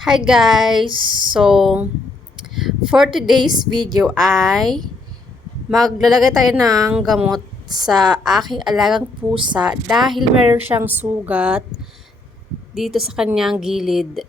Hi guys! So, for today's video ay maglalagay tayo ng gamot sa aking alagang pusa dahil meron siyang sugat dito sa kanyang gilid.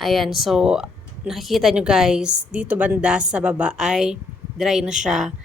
Ayan, so nakikita nyo guys, dito banda sa baba ay dry na siya.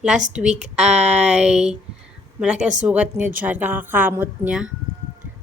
Last week ay malaki ang sugat niya dyan, kakakamot niya.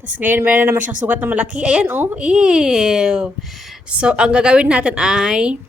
Tapos ngayon meron na naman siyang sugat na malaki. Ayan, oh. Ew. So, ang gagawin natin ay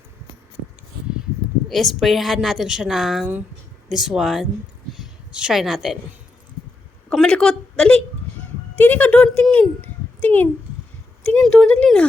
isprayhan natin siya ng this one. Let's try natin. Kung malikot, dali. Tingin ka doon, tingin. Tingin. Tingin doon, dali na.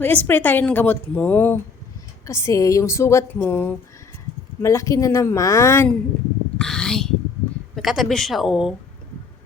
Mag-spray tayo ng gamot mo. Kasi yung sugat mo, malaki na naman. Ay. May katabi siya, oh.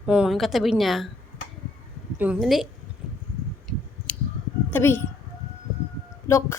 Oh, yung katabi niya. Mm, dali. Tabi. Look.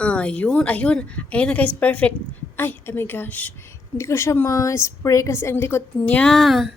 Ayun, ayun. Ayun na guys, perfect. Ay, oh my gosh. Hindi ko siya ma-spray kasi ang likot niya.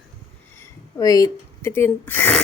Wait, titin.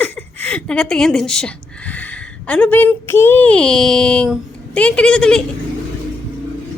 Nakatingin din siya. Ano ba yun, King? Tingin ka dito, dali.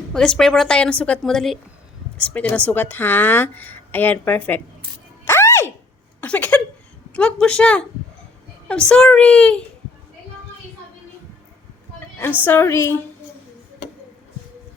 Mag-spray muna tayo ng sugat mo, dali. Spray tayo ng sugat, ha? Ayan, perfect. Ay! Oh my God! Tumakbo siya. I'm sorry. I'm sorry.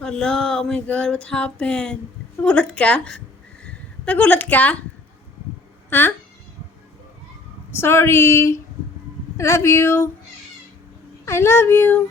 Hala, oh my God, what happened? Nagulat ka? Nagulat ka? Ha? Sorry. I love you. I love you.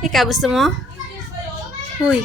Ikaw, gusto mo? Uy.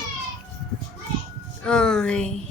Ay.